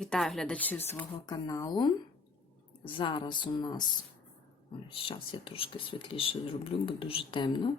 Вітаю глядачів свого каналу. Зараз у нас, зараз я трошки світліше зроблю, бо дуже темно.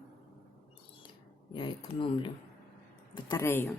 Я економлю батарею.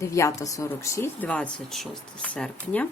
9.46, 26 серпня.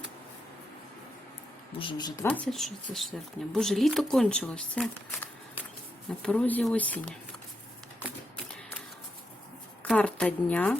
Може, вже 26 серпня. Боже, літо кончилось. Це на порозі осінь. Карта дня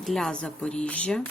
для Запоріжжя,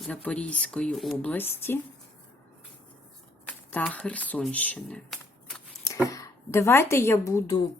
Запорізької області та Херсонщини. Давайте я буду.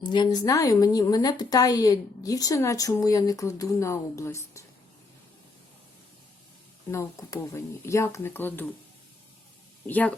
Я не знаю, мені, мене питає дівчина, чому я не кладу на область. На окуповані. Як не кладу? Я е,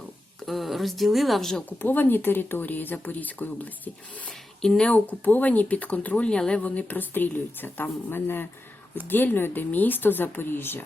розділила вже окуповані території Запорізької області і не окуповані підконтрольні, але вони прострілюються. Там в мене віддільно йде місто Запоріжжя.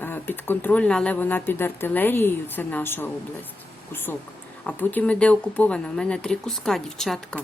Е, Підконтрольна, але вона під артилерією, це наша область, кусок. А потім іде окупована. У мене три куска, дівчатка.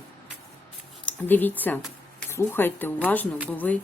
Дивіться, слухайте уважно, бо ви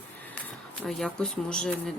е, якось, може, не,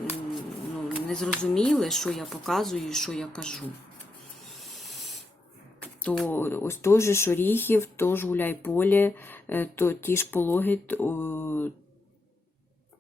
ну, не зрозуміли, що я показую і що я кажу. То ось той же Шоріхів, то ж Гуляйполе, е, то ті ж пологи. о,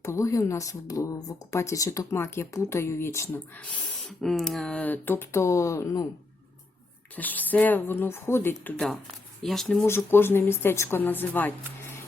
Пологи у нас в, окупації чи Токмак, я путаю вічно. Е, Тобто, ну, це ж все воно входить туди. Я ж не можу кожне містечко називати.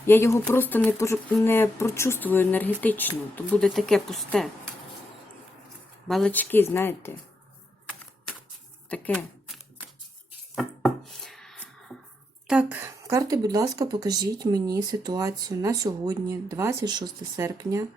Я його просто не, не прочувствую енергетично, то буде таке пусте. Балачки, знаєте. Таке. Так, карти, будь ласка, покажіть мені ситуацію на сьогодні, 26 серпня.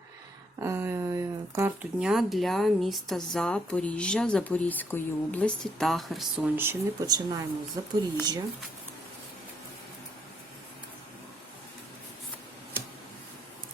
е, Карту дня для міста Запоріжжя, Запорізької області та Херсонщини. Починаємо з Запоріжжя.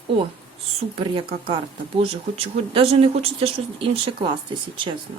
О, супер яка карта. Боже, хоч, хоч навіть не хочеться щось інше класти, чесно.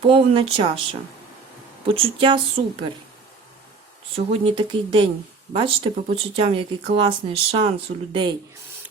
Повна чаша. Почуття супер. Сьогодні такий день. Бачите, по почуттям, який класний шанс у людей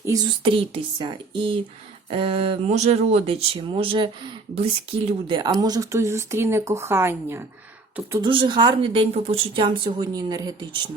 і зустрітися, і е, може родичі, може близькі люди, а може хтось зустріне кохання. Тобто дуже гарний день по почуттям сьогодні енергетично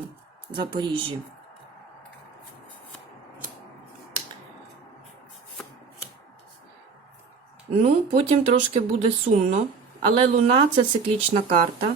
в Запоріжжі. Ну, потім трошки буде сумно. Але луна це циклічна карта.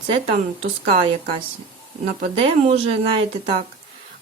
Це там тоска якась нападе, може, знаєте, так.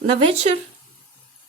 На вечір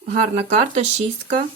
гарна карта, шістка.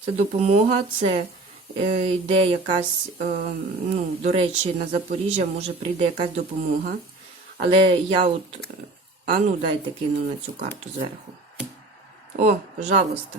Це допомога, це е, йде якась, е, ну, до речі, на Запоріжжя може прийде якась допомога. Але я от, а ну дайте кину на цю карту зверху. О, пожалуйста.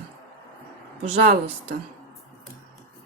Пожалуйста.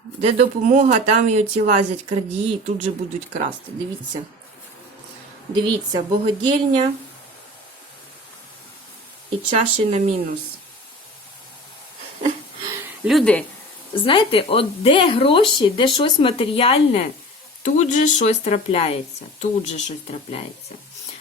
Де допомога, там і оці лазять крадії, тут же будуть красти. Дивіться. Дивіться, богодільня і чаші на мінус. Люди, знаєте, от де гроші, де щось матеріальне, тут же щось трапляється. Тут же щось трапляється.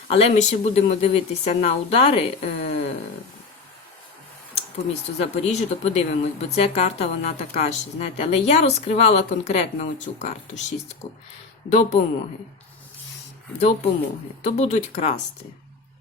Але ми ще будемо дивитися на удари е, по місту Запоріжжя, то подивимось, бо ця карта вона така ще, знаєте. Але я розкривала конкретно оцю карту, шістку. Допомоги допомоги, то будуть красти.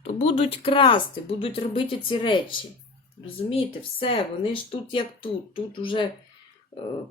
То будуть красти, будуть робити ці речі. Розумієте, все, вони ж тут як тут. Тут вже е,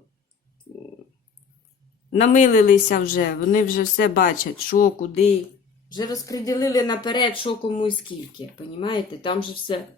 намилилися вже, вони вже все бачать, що, куди. Вже розподілили наперед, що кому і скільки. Понімаєте? Там же все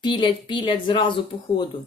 пілять, пілять зразу по ходу.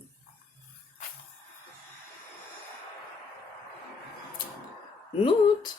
Ну от.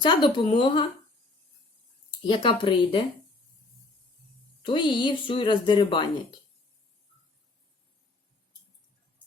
Ця допомога, яка прийде, то її всю й роздерибанять.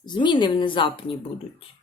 Зміни внезапні будуть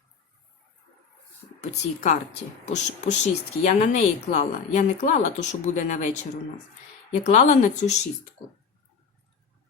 по цій карті, по, ш- по шістки. Я на неї клала. Я не клала то, що буде на вечір у нас. Я клала на цю шістку.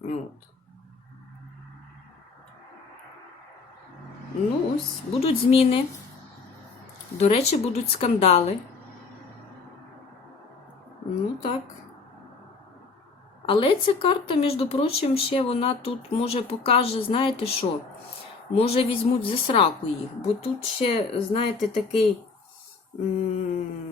От. Ну, ось, будуть зміни. До речі, будуть скандали. Ну так. Але ця карта, між прочим, ще вона тут може покаже, знаєте що? Може, візьмуть за сраку їх, бо тут ще, знаєте, такий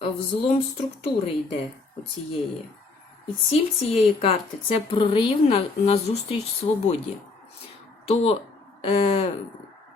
взлом структури йде у цієї. І ціль цієї карти це прорив на, на зустріч свободі. То е,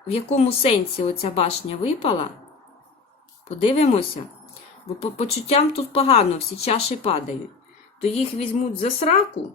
в якому сенсі оця башня випала? Подивимося. Бо по почуттям тут погано, всі чаші падають. То їх візьмуть за сраку,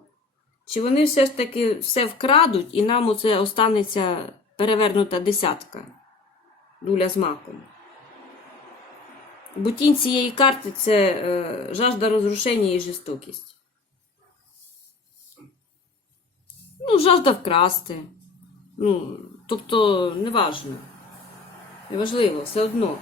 чи вони все ж таки все вкрадуть, і нам оце останеться перевернута десятка. Дуля з маком. Бо тінь цієї карти це е, жажда розрушення і жорстокість. Ну, жажда вкрасти. Ну, тобто, неважно. Неважливо, все одно.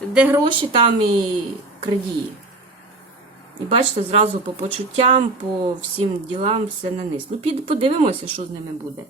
Де гроші, там і крадії. І бачите, зразу по почуттям, по всім ділам, все на низ. Ну, під, подивимося, що з ними буде.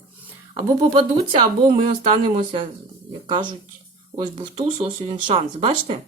Або попадуться, або ми останемося, як кажуть, ось був туз, ось він шанс. Бачите?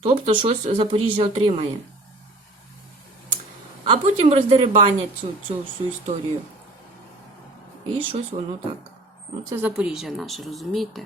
Тобто щось Запоріжжя отримає. А потім роздерибанять цю, цю всю історію. І щось воно так. Ну, це Запоріжжя наше, розумієте?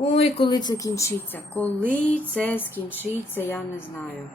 Ой, коли це кінчиться? Коли це скінчиться, я не знаю.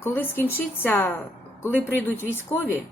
Коли скінчиться, коли прийдуть військові,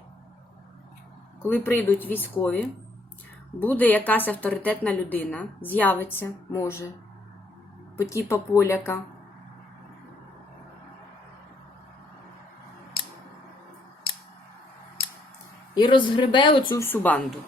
коли прийдуть військові, буде якась авторитетна людина, з'явиться, може, по типа поляка. І розгребе оцю всю банду.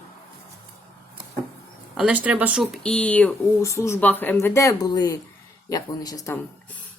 Але ж треба, щоб і у службах МВД були, як вони зараз там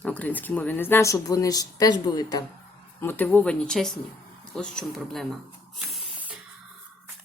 на українській мові, не знаю, щоб вони ж теж були там мотивовані, чесні. Ось в чому проблема.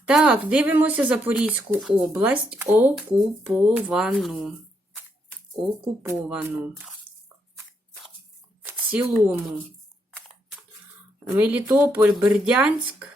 Так, дивимося Запорізьку область окуповану. Окуповану. В цілому. Мелітополь, Бердянськ.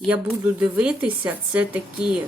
Я буду дивитися, це такі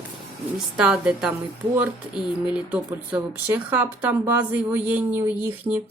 міста, де там і порт, і Мелітополь це взагалі хаб, там бази воєнні їхні.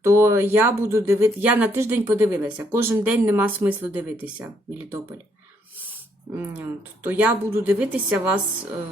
То я буду дивитися. Я на тиждень подивилася. Кожен день нема смислу дивитися Мелітополь. То я буду дивитися вас е,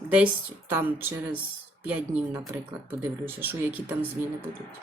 десь там через 5 днів, наприклад, подивлюся, що які там зміни будуть.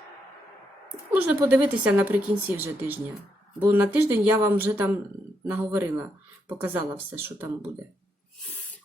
Можна подивитися наприкінці вже тижня. Бо на тиждень я вам вже там наговорила, показала все, що там буде.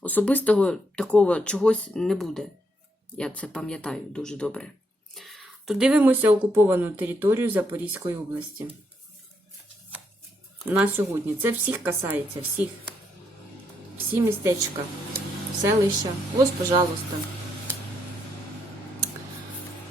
Особистого такого чогось не буде. Я це пам'ятаю дуже добре. То дивимося окуповану територію Запорізької області. На сьогодні. Це всіх касається, всіх. Всі містечка, селища. Ось, пожалуйста.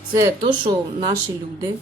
Це то, що наші люди.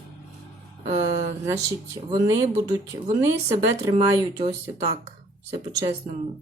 Е, значить, вони будуть, вони себе тримають ось так, все по-чесному.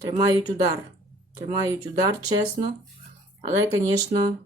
Тримають удар. Тримають удар чесно. Але, звісно,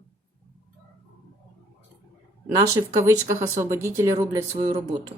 наші в кавичках освободителі роблять свою роботу.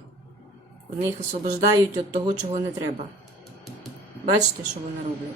Вони їх освобождають від того, чого не треба. Бачите, що вони роблять?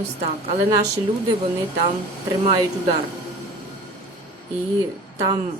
Ось так. Але наші люди, вони там тримають удар. І там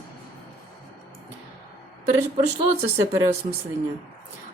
пройшло це все переосмислення.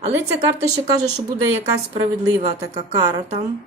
Але ця карта ще каже, що буде якась справедлива така кара там.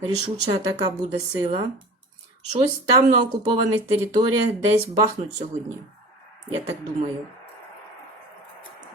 Рішуча така буде сила. Щось там на окупованих територіях десь бахнуть сьогодні. Я так думаю.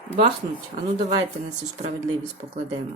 Бахнуть? А ну давайте на цю справедливість покладемо.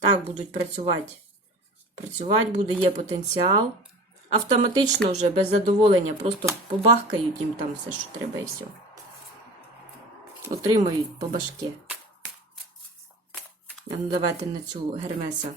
Так будуть працювати. Працювати буде, є потенціал. Автоматично вже без задоволення просто побахкають їм там все, що треба, і все. Отримають по башки. Ну давайте на цю гермеса.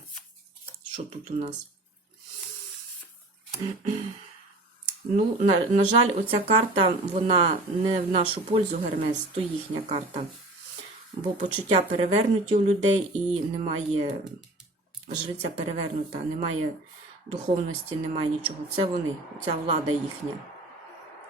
Що тут у нас? Ну, на, на жаль, оця карта, вона не в нашу пользу Гермес, то їхня карта. Бо почуття перевернуті у людей і немає жриця перевернута, немає духовності, немає нічого. Це вони, ця влада їхня,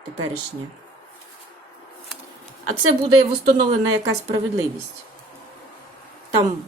теперішня. А це буде встановлена якась справедливість. Там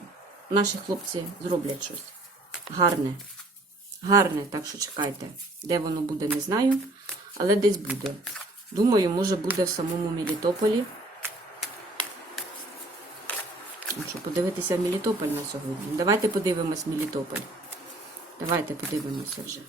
наші хлопці зроблять щось гарне. Гарне, так що чекайте. Де воно буде, не знаю. Але десь буде. Думаю, може буде в самому Мелітополі. Ну що, подивитися Мелітополь на сьогодні. Давайте подивимось Мелітополь. Давайте подивимося вже.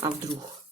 А вдруг.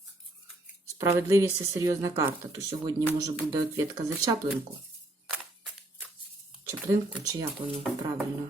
Справедливість це серйозна карта, то сьогодні може буде ответка за чаплинку. Чаплинку, чи як воно правильно?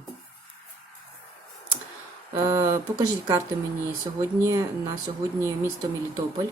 Е, покажіть карти мені сьогодні. На сьогодні місто Мелітополь.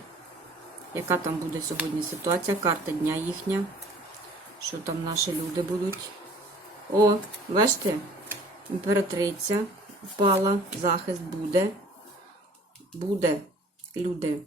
Яка там буде сьогодні ситуація? Карта дня їхня. Що там наші люди будуть? О, бачите? Імператриця впала, захист буде. Буде, люди.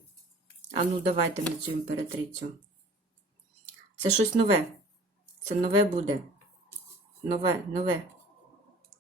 А ну, давайте на цю імператрицю. Це щось нове. Це нове буде. Нове, нове.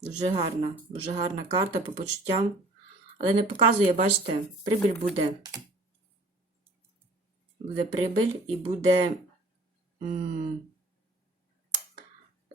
Дуже гарна, дуже гарна карта по почуттям. Але не показує, бачите, прибиль буде. Буде прибиль і буде. м,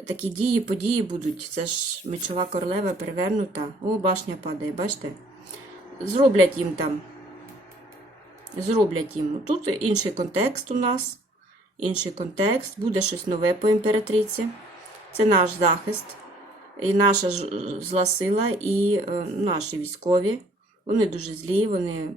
Такі дії, події будуть. Це ж мечова королева перевернута. О, башня падає, бачите? Зроблять їм там. Зроблять їм. Тут інший контекст у нас. Інший контекст. Буде щось нове по імператриці. Це наш захист. І наша зла сила, і е, наші військові. Вони дуже злі, вони,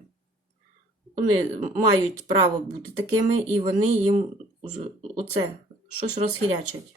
вони мають право бути такими, і вони їм оце щось розхирячать.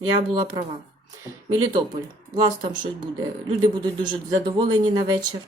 Я була права. Мелітополь, у вас там щось буде. Люди будуть дуже задоволені на вечір.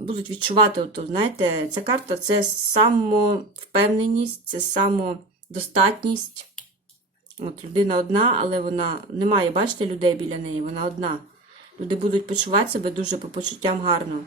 Будуть відчувати, ото, знаєте, ця карта це самовпевненість, це самодостатність. От людина одна, але вона не має, бачите, людей біля неї, вона одна. Люди будуть почувати себе дуже по почуттям гарно.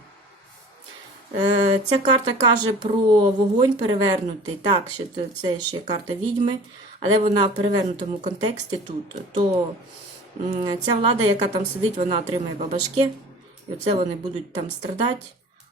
Е, Ця карта каже про вогонь перевернутий. Так, що це- ще карта відьми, але вона в перевернутому контексті тут. То ця влада, яка там сидить, вона отримає бабашки. І оце вони будуть там страдати.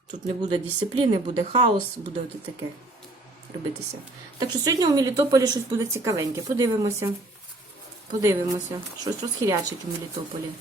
Тут не буде дисципліни, буде хаос, буде от таке робитися. Так що сьогодні у Мелітополі щось буде цікавеньке. Подивимося. Подивимося. Щось розхирячить у Мелітополі.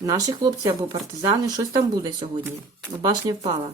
Наші хлопці або партизани, щось там буде сьогодні. Башня впала.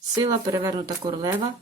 Сила, перевернута королева.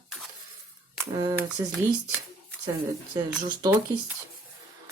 Е, Це злість, це, це жорстокість.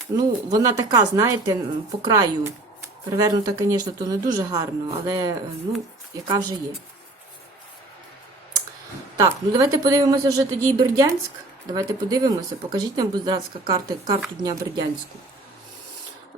Ну, вона така, знаєте, по краю. Перевернута, звісно, то не дуже гарно, але е, ну, яка вже є. Так, ну давайте подивимося вже тоді і Бердянськ. Давайте подивимося. Покажіть нам, будь ласка, карти, карту Дня Бердянську.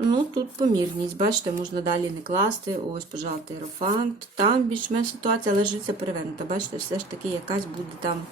Ну, тут помірність, бачите, можна далі не класти. Ось, пожалуйста, Ерофант. Там більш-менш ситуація, але життя перевернута. Бачите, все ж таки якась буде там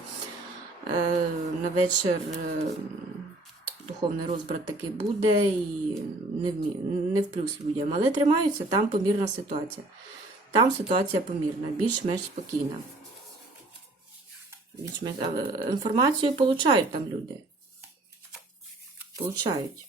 е, на вечір е, духовний розбрат такий буде і не в, не в плюс людям. Але тримаються, там помірна ситуація. Там ситуація помірна, більш-менш спокійна. Більш-менш, але інформацію получають там люди. Получають.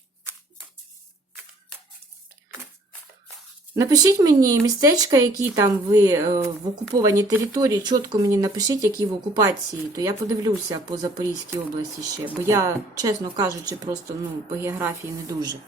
Напишіть мені містечка, які там ви е, в окупованій території, чітко мені напишіть, які в окупації, то я подивлюся по Запорізькій області ще. Бо я, чесно кажучи, просто ну, по географії не дуже.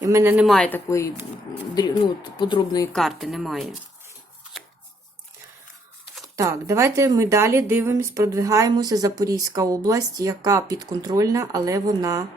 І в мене немає такої ну, подробної карти, немає. Так, давайте ми далі дивимось, продвигаємося. Запорізька область, яка підконтрольна, але вона,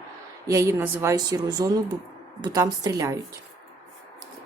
я її називаю сірою зоною, бо, бо там стріляють.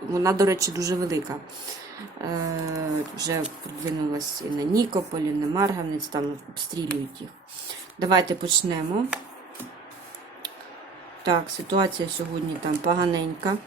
Вона, до речі, дуже велика. Е, вже продвинулась і на Нікополь, і на Марганець, там обстрілюють їх. Давайте почнемо. Так, ситуація сьогодні там поганенька.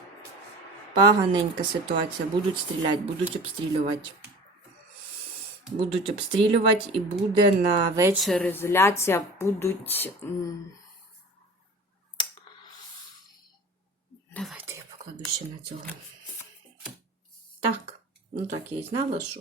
Поганенька ситуація. Будуть стріляти, будуть обстрілювати. Будуть обстрілювати і буде на вечір ізоляція, будуть. Давайте я покладу ще на цього. Так, ну так я і знала, що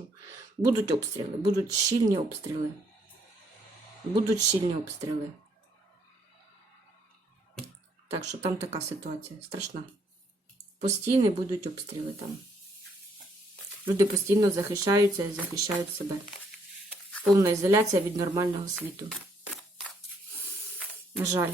будуть обстріли, будуть щільні обстріли. Будуть щільні обстріли. Так що там така ситуація страшна. Постійні будуть обстріли там. Люди постійно захищаються і захищають себе. Повна ізоляція від нормального світу. На жаль.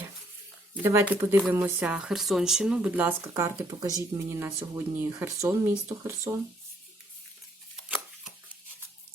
Давайте подивимося Херсонщину. Будь ласка, карти покажіть мені на сьогодні Херсон, місто Херсон.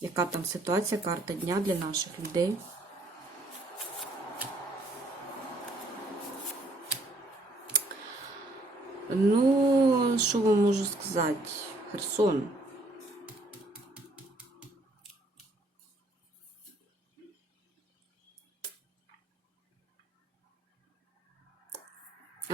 Яка там ситуація, карта дня для наших людей? Ну, що вам можу сказати? Херсон.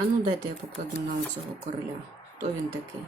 А ну дайте я покладу на цього короля. Хто він такий?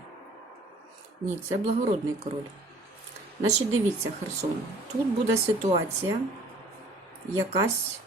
Ні, це благородний король. Значить, дивіться, Херсон. Тут буде ситуація якась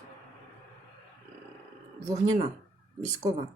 вогняна, військова.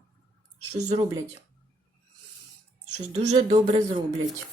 Щось зроблять. Щось дуже добре зроблять.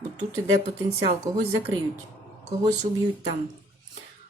Бо тут іде потенціал, когось закриють, когось уб'ють там.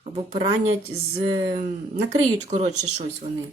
Або поранять з. Накриють, коротше, щось вони.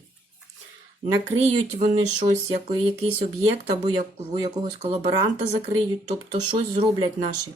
Накриють вони щось, як, якийсь об'єкт, або або якогось колаборанта закриють, тобто щось зроблять наші.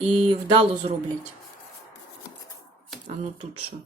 І вдало зроблять. А ну тут що?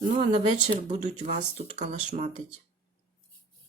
Ну, а на вечір будуть вас тут калашматить.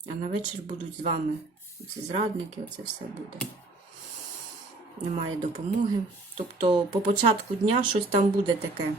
А на вечір будуть з вами. Ці зрадники, оце все буде. Немає допомоги. Тобто, по початку дня щось там буде таке.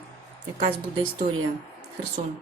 Якась буде історія. Херсон.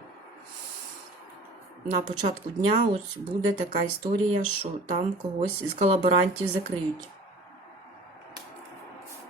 На початку дня ось буде така історія, що там когось з колаборантів закриють.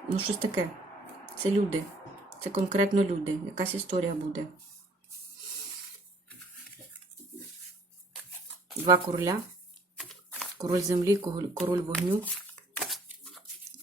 Ну, щось таке. Це люди. Це конкретно люди. Якась історія буде. Два короля. Король землі, король- король вогню.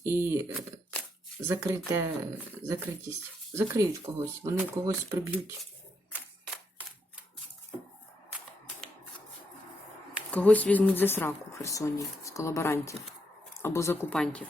І е, закрите, закритість. Закриють когось. Вони когось приб'ють. Когось візьмуть за сраку в Херсоні з колаборантів або з окупантів.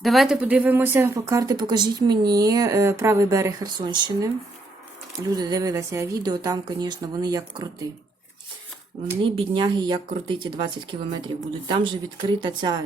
Давайте подивимося по карти. Покажіть мені е, правий берег Херсонщини. Люди дивилися відео, там, звісно, вони як крути. Вони, бідняги, як крути ті 20 кілометрів будуть. Там же відкрита ця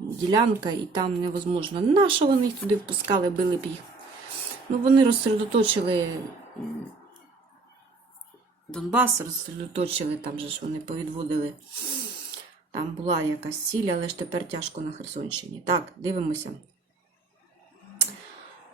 ділянка, і там невозможно. Нащо вони їх туди впускали, били б їх? Ну, вони розсередоточили Донбас, розсередоточили, там же ж вони повідводили. Там була якась ціль, але ж тепер тяжко на Херсонщині. Так, дивимося.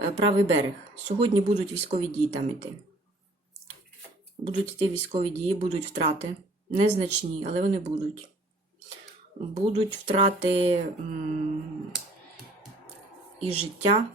Е, Правий берег. Сьогодні будуть військові дії там іти. Будуть йти військові дії, будуть втрати. Незначні, але вони будуть. Будуть втрати і життя,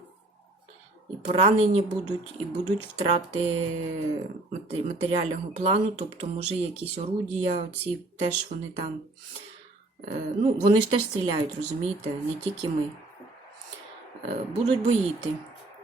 і поранені будуть, і будуть втрати матеріального плану, тобто, може, якісь орудія, оці теж вони там. Е, Ну, вони ж теж стріляють, розумієте, не тільки ми. Е, Будуть боїти.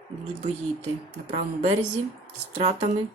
Будуть боїти на правому березі з втратами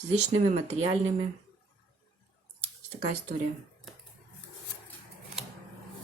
фізичними, матеріальними. Ось така історія.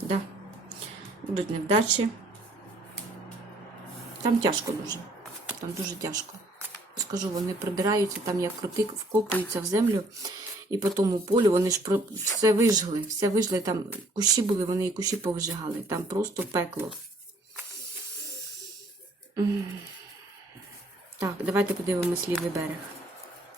Да. Будуть невдачі. Там тяжко дуже. Там дуже тяжко. Скажу, вони придираються, там як крути, вкопуються в землю. І по тому полю вони ж все вижгли, все вижгли. Там кущі були, вони і кущі повижигали. Там просто пекло. Так, давайте подивимось лівий берег.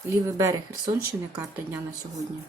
Лівий берег Херсонщини, карта дня на сьогодні.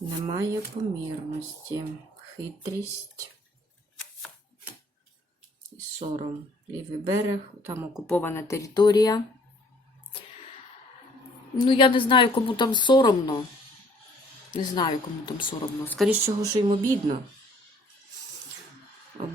Немає помірності, хитрість і сором. Лівий берег, там окупована територія. Ну, я не знаю, кому там соромно. Не знаю, кому там соромно. Скоріше всього, що їм обідно.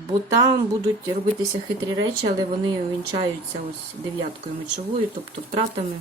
Бо там будуть робитися хитрі речі, але вони вінчаються ось дев'яткою мечовою, тобто втратами.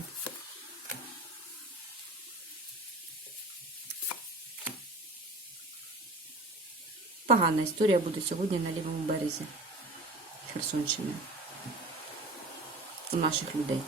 Погана історія буде сьогодні на лівому березі Херсонщини. У наших людей.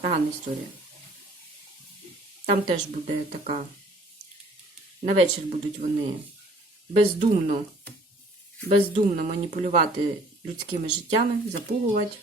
Погана історія. Там теж буде така. На вечір будуть вони бездумно, бездумно маніпулювати людськими життями, запугувати.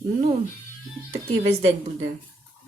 Ну, такий весь день буде.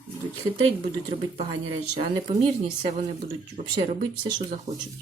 Будуть хитрить, будуть робити погані речі, а непомірні все вони будуть взагалі робити все, що захочуть.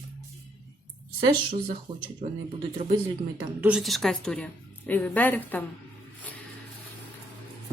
Все, що захочуть, вони будуть робити з людьми там. Дуже тяжка історія. Лівий берег там.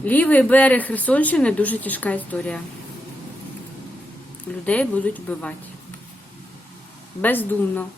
Лівий берег Херсонщини дуже тяжка історія. Людей будуть вбивати. Бездумно.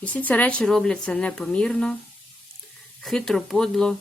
І всі ці речі робляться непомірно, хитро, подло.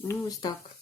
Ну, ось так.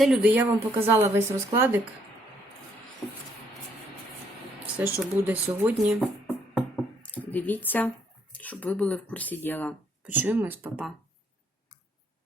Все, люди, я вам показала весь розкладик. Все, що буде сьогодні. Дивіться, щоб ви були в курсі діла. Почуємось, папа.